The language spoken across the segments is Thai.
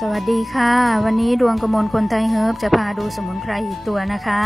สวัสดีค่ะ วันนี้ดวงกระมวลคนไทยเฮิร์บจะพาดูสมุนไพรอีกตัวนะคะ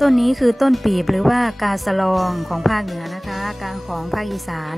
ต้นนี้คือต้นปีบหรือว่ากาสลองของภาคเหนือนะคะ กลางของภาคอีสาน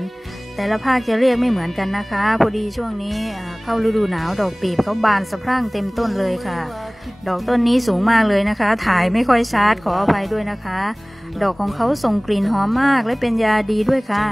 แต่ละภาคจะเรียกไม่เหมือนกันนะคะ พอดีช่วงนี้เข้าฤดูหนาวดอกปีบเขาบานสะพรั่งเต็มต้นเลยค่ะ ดอกต้นนี้สูงมากเลยนะคะ ถ่ายไม่ค่อยชัดขออภัยด้วยนะคะ ดอกของเขาส่งกลิ่นหอมมากและเป็นยาดีด้วยค่ะ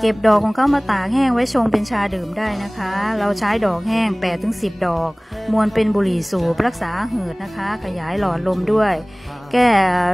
เก็บดอกของเขามาตากแห้งไว้ชงเป็นชาดื่มได้นะคะ เราใช้ดอกแห้ง 8-10 ดอก มวนเป็นบุหรี่สูบรักษาหืดนะคะ ขยายหลอดลมด้วย แก้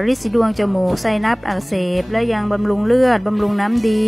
ริดสีดวงจมูกไซนัสอักเสบ และยังบำรุงเลือดบำรุงน้ำดี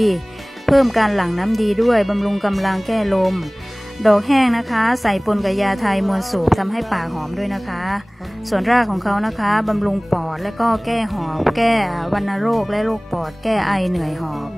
เพิ่มการหลั่งน้ำดีด้วยบำรุงกำลังแก้ลม ดอกแห้งนะคะ ใส่ปนกับยาไทยมวลสูบทำให้ปากหอมด้วยนะคะ ส่วนรากของเขานะคะบำรุงปอดและก็แก้หอบ แก้วัณโรคและโรคปอด แก้ไอเหนื่อยหอบ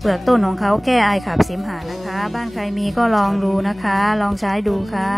เปลือกต้นของเขาแก้ไอขับเสมหะนะคะ บ้านใครมีก็ลองดูนะคะ ลองใช้ดูค่ะ